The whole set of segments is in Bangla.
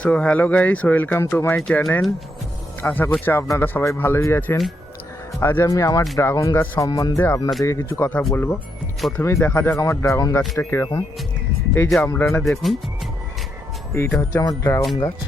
So hello guys welcome to my channel আশা করছি আপনারা সবাই ভালোই আছেন। আজ আমি আমার ড্রাগন গাছ সম্বন্ধে আপনাদেরকে কিছু কথা বলব। প্রথমেই দেখা যাক আমার ড্রাগন গাছটা কীরকম। এই যে আপনারা দেখুন, এইটা হচ্ছে আমার ড্রাগন গাছ।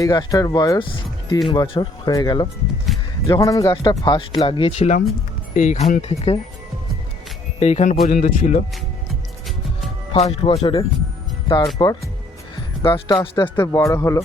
এই গাছটার বয়স তিন বছর হয়ে গেল। যখন আমি গাছটা ফার্স্ট লাগিয়েছিলাম, এইখান থেকে, এইখান পর্যন্ত ছিল। ফার্স্ট বছরে। তারপর গাছটা আস্তে আস্তে বড় হলো।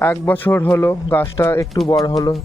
এক বছর হলো গাছটা একটু বড় হলো।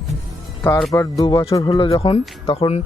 তারপর দু বছর হলো যখন, তখন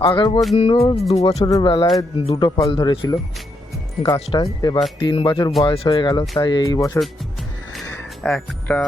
আগের পর্যন্ত দু বছরের বেলায় দুটো ফল ধরেছিল গাছটায়। এবার তিন বছর বয়স হয়ে গেল, তাই এই বছর একটা,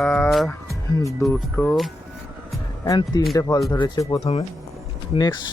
দুটো অ্যান্ড তিনটে ফল ধরেছে প্রথমে। নেক্সট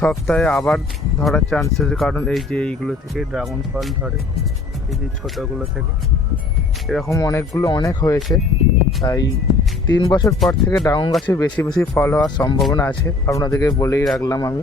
সপ্তাহে আবার ধরার চান্সেস কারণ এই যে এইগুলো থেকে ড্রাগন ফল ধরে, এই যে ছোটোগুলো থেকে। এরকম অনেকগুলো অনেক হয়েছে। তাই তিন বছর পর থেকে ড্রাগন গাছে বেশি বেশি ফল হওয়ার সম্ভাবনা আছে, আপনাদেরকে বলেই রাখলাম আমি।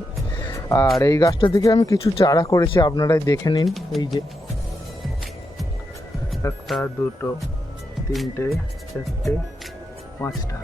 আর এই গাছটা থেকে আমি কিছু চারা করেছি, আপনারাই দেখে নিন, এই যে। একটা, দুটো, তিনটে, চারটে পাঁচটা।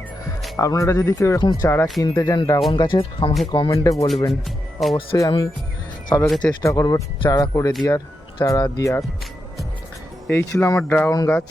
আপনারা যদি কেউ এরকম চারা কিনতে চান ড্রাগন গাছের, আমাকে কমেন্টে বলবেন। অবশ্যই আমি সবাইকে চেষ্টা করব চারা করে দেওয়ার, চারা দেওয়ার। এই ছিল আমার ড্রাগন গাছ।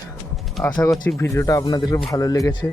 আশা করছি ভিডিওটা আপনাদেরকে ভালো লেগেছে।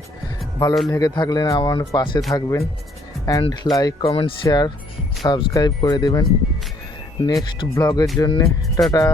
ভালো লেগে থাকলে আমার পাশে থাকবেন। And like comment share subscribe করে দেবেন। নেক্সট ব্লগের জন্যে, টাটা!